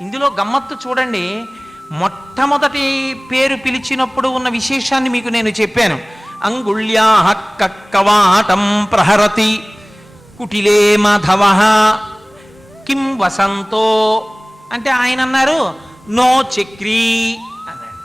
ఇందులో గమ్మత్తు చూడండి మొట్టమొదటి పేరు పిలిచినప్పుడు ఉన్న విశేషాన్ని మీకు నేను చెప్పాను. అంగుళ్యాహ కక్కవాటం ప్రహరతి కుటిలే మాధవ కిం వసంతో అంటే ఆయన అన్నారు నో చక్రీ అన్నాడు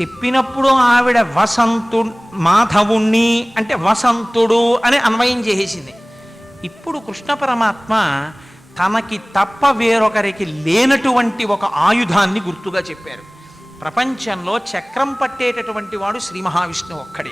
చెప్పినప్పుడు ఆవిడ వసంతు మాధవుణ్ణి అంటే వసంతుడు అని అన్వయం చేసేసింది. ఇప్పుడు కృష్ణ పరమాత్మ తనకి తప్ప వేరొకరికి లేనటువంటి ఒక ఆయుధాన్ని గుర్తుగా చెప్పారు. ప్రపంచంలో చక్రం పట్టేటటువంటి వాడు శ్రీ మహావిష్ణువు ఒక్కడే.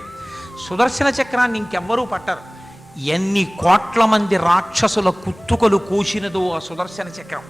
సుదర్శన చక్రాన్ని ఇంకెవ్వరూ పట్టరు. ఎన్ని కోట్ల మంది రాక్షసుల కుత్తుకలు కూసినదో ఆ సుదర్శన చక్రం.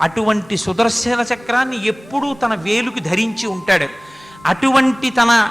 అటువంటి సుదర్శన చక్రాన్ని ఎప్పుడూ తన వేలుకి ధరించి ఉంటాడు. అటువంటి తన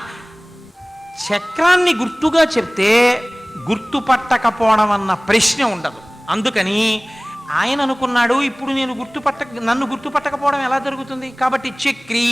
చక్రాన్ని గుర్తుగా చెప్తే గుర్తుపట్టకపోవడం అన్న ప్రశ్న ఉండదు. అందుకని ఆయన అనుకున్నాడు ఇప్పుడు నేను గుర్తుపట్ట నన్ను గుర్తుపట్టకపోవడం ఎలా జరుగుతుంది? కాబట్టి చక్రీ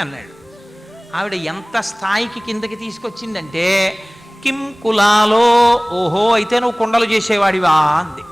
అన్నాడు. ఆవిడ ఎంత స్థాయికి కిందకి తీసుకొచ్చిందంటే కిం కులాలో ఓహో అయితే నువ్వు కుండలు చేసేవాడివా అంది.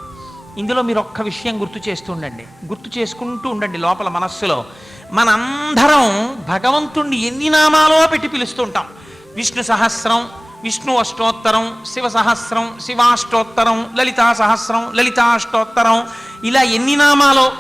ఇందులో మీరు ఒక్క విషయం గుర్తు చేస్తుండండి గుర్తు చేసుకుంటూ ఉండండి లోపల మనస్సులో. మనందరం భగవంతుణ్ణి ఎన్ని నామాలో పెట్టి పిలుస్తుంటాం విష్ణు సహస్రం విష్ణు అష్టోత్తరం శివ సహస్రం శివాష్టోత్తరం లలితా సహస్రం లలితాష్టోత్తరం ఇలా ఎన్ని నామాలో?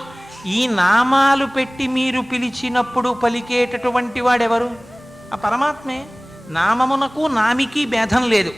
ఈ నామాలు పెట్టి మీరు పిలిచినప్పుడు పలికేటటువంటి వాడెవరు? ఆ పరమాత్మే. నామమునకు నామికి భేదం లేదు.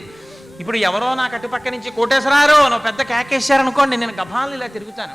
ఇప్పుడు ఎవరో నాకు అటుపక్క నుంచి కోటేశ్వరారో నువ్వు పెద్ద కేకేశారనుకోండి నేను గభాలను ఇలా తిరుగుతాను.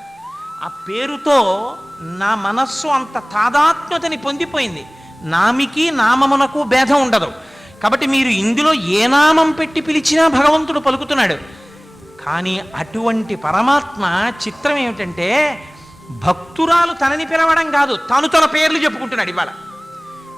ఆ పేరుతో నా మనస్సు అంత తాదాత్మ్యతని పొందిపోయింది. నామికి నామమునకు భేదం ఉండదు. కాబట్టి మీరు ఇందులో ఏ నామం పెట్టి పిలిచినా భగవంతుడు పలుకుతున్నాడు. కానీ అటువంటి పరమాత్మ చిత్రం ఏమిటంటే భక్తురాలు తనని పిలవడం కాదు తను తన పేర్లు చెప్పుకుంటున్నాడు ఇవాళ.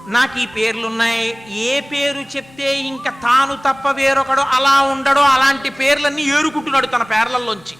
నాకు ఈ పేర్లున్నాయి ఏ పేరు చెప్తే ఇంకా తాను తప్ప వేరొకడు అలా ఉండడో అలాంటి పేర్లన్నీ ఏరుకుంటున్నాడు తన పేర్లలోంచి.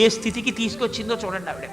ఏ స్థితికి తీసుకొచ్చిందో చూడండి ఆవిడ.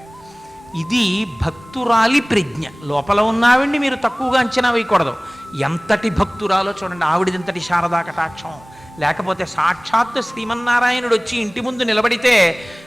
ఇది భక్తురాలి ప్రజ్ఞ. లోపల ఉన్నావండి మీరు తక్కువగా అంచనా వేయకూడదు. ఎంతటి భక్తురాలో చూడండి ఆవిడదింతటి శారదా కటాక్షం. లేకపోతే సాక్షాత్తు శ్రీమన్నారాయణుడు వచ్చి ఇంటి ముందు నిలబడితే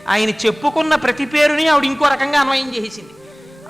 ఆయన చెప్పుకున్న ప్రతి పేరుని ఆవిడ ఇంకో రకంగా అన్వయం చేసేసింది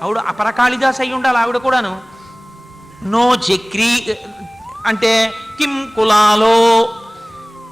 ఆవిడ అపరకాళిదాస్ అయి ఉండాలి ఆవిడ కూడాను. నో చక్రీ అంటే కిం కులాలో.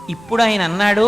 ఇప్పుడు ఆయన అన్నాడు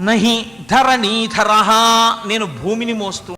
నహి ధరణీధర నేను భూమిని మోస్తూ